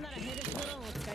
ならヘルスドローンを使い